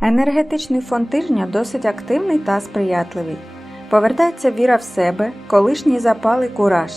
Енергетичний фон тижня досить активний та сприятливий. Повертається віра в себе, колишній запал і кураж.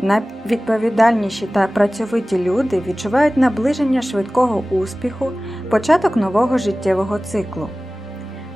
Найвідповідальніші та працьовиті люди відчувають наближення швидкого успіху, початок нового життєвого циклу.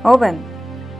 Овен.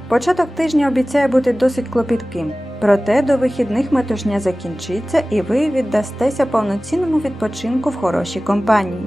Початок тижня обіцяє бути досить клопітким, проте до вихідних метушня закінчиться і ви віддастеся повноцінному відпочинку в хорошій компанії.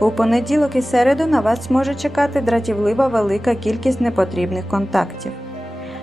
У понеділок і середу на вас може чекати дратівлива велика кількість непотрібних контактів.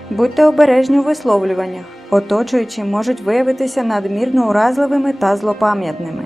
Будьте обережні у висловлюваннях, оточуючі можуть виявитися надмірно уразливими та злопам'ятними.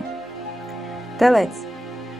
Телець.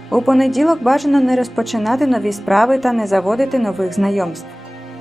У понеділок бажано не розпочинати нові справи та не заводити нових знайомств.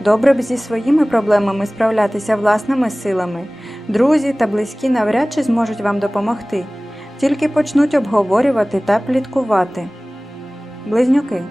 Добре б зі своїми проблемами справлятися власними силами. Друзі та близькі навряд чи зможуть вам допомогти, тільки почнуть обговорювати та пліткувати. Близнюки.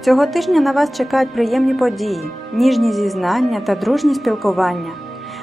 Цього тижня на вас чекають приємні події, ніжні зізнання та дружні спілкування.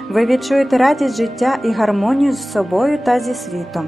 Ви відчуєте радість життя і гармонію з собою та зі світом.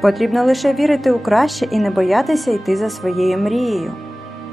Потрібно лише вірити у краще і не боятися йти за своєю мрією.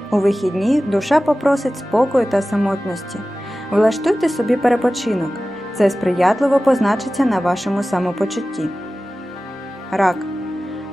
У вихідні душа попросить спокою та самотності. Влаштуйте собі перепочинок. Це сприятливо позначиться на вашому самопочутті. Рак.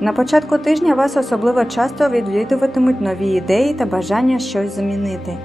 На початку тижня вас особливо часто відвідуватимуть нові ідеї та бажання щось змінити.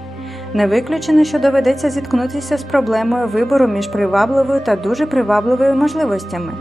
Не виключено, що доведеться зіткнутися з проблемою вибору між привабливою та дуже привабливою можливостями.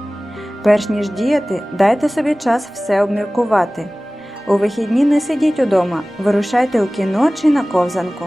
Перш ніж діяти, дайте собі час все обміркувати. У вихідні не сидіть удома, вирушайте у кіно чи на ковзанку.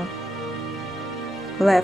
Лев.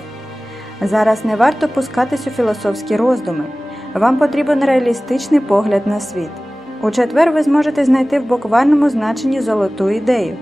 Зараз не варто пускатись у філософські роздуми. Вам потрібен реалістичний погляд на світ. У четвер ви зможете знайти в буквальному значенні золоту ідею.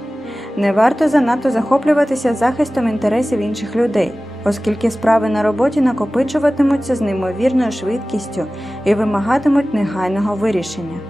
Не варто занадто захоплюватися захистом інтересів інших людей, оскільки справи на роботі накопичуватимуться з неймовірною швидкістю і вимагатимуть негайного вирішення.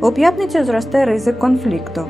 У п'ятницю зросте ризик конфлікту.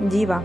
Діва.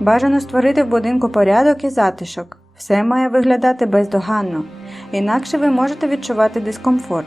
Бажано створити в будинку порядок і затишок. Все має виглядати бездоганно, інакше ви можете відчувати дискомфорт.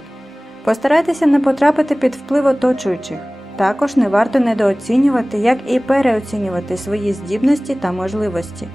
Постарайтеся не потрапити під вплив оточуючих. Також не варто недооцінювати, як і переоцінювати свої здібності та можливості.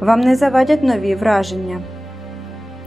Вам не завадять нові враження.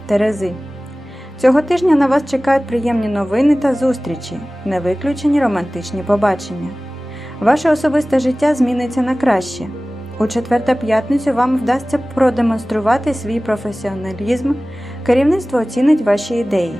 Терези. Цього тижня на вас чекають приємні новини та зустрічі, не виключені романтичні побачення. Ваше особисте життя зміниться на краще. У четвер та п'ятницю вам вдасться продемонструвати свій професіоналізм, керівництво оцінить ваші ідеї.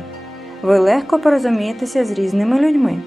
Ви легко порозумієтеся з різними людьми.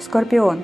Скорпіон.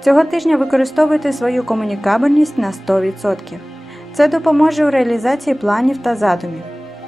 Цього тижня використовуйте свою комунікабельність на 100%. Це допоможе у реалізації планів та задумів.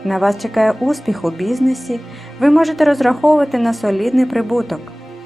На вас чекає успіх у бізнесі, ви можете розраховувати на солідний прибуток.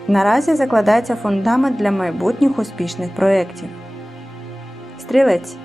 Наразі закладається фундамент для майбутніх успішних проєктів. Стрілець.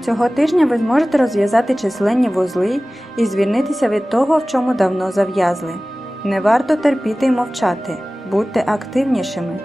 Цього тижня ви зможете розв'язати численні вузли і звільнитися від того, в чому давно зав'язли. Не варто терпіти і мовчати, будьте активнішими.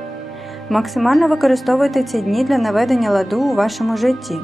Максимально використовуйте ці дні для наведення ладу у вашому житті.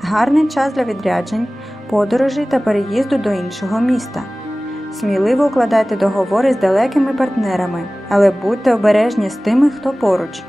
Гарний час для відряджень, подорожей та переїзду до іншого міста. Сміливо укладайте договори з далекими партнерами, але будьте обережні з тими, хто поруч.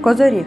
Козоріг.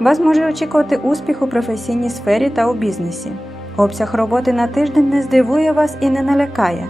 Вас може очікувати успіх у професійній сфері та у бізнесі. Обсяг роботи на тиждень не здивує вас і не налякає,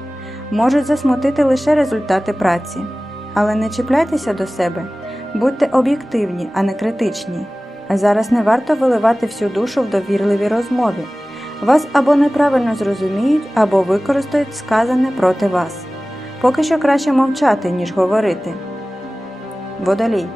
можуть засмутити лише результати праці. Але не чіпляйтеся до себе, будьте об'єктивні, а не критичні. Зараз не варто виливати всю душу в довірливій розмові. Вас або неправильно зрозуміють, або використають сказане проти вас. Поки що краще мовчати, ніж говорити. Водолій.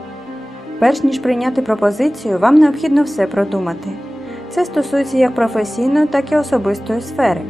Перш ніж прийняти пропозицію, вам необхідно все продумати. Це стосується як професійної, так і особистої сфери.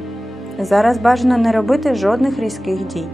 Зараз бажано не робити жодних різких дій.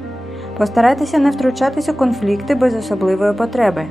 Постарайтеся не втручатись у конфлікти без особливої потреби.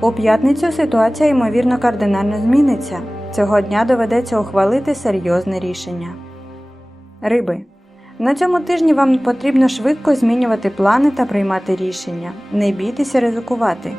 У п'ятницю ситуація, ймовірно, кардинально зміниться. Цього дня доведеться ухвалити серйозне рішення. Риби. На цьому тижні вам потрібно швидко змінювати плани та приймати рішення. Не бійтеся ризикувати.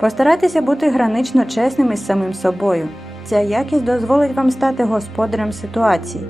Постарайтеся бути гранично чесним із самим собою. Ця якість дозволить вам стати господарем ситуації.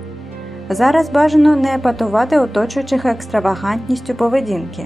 Зараз бажано не патувати оточуючих екстравагантністю поведінки.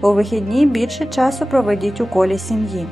У вихідні більше часу проведіть у колі сім'ї.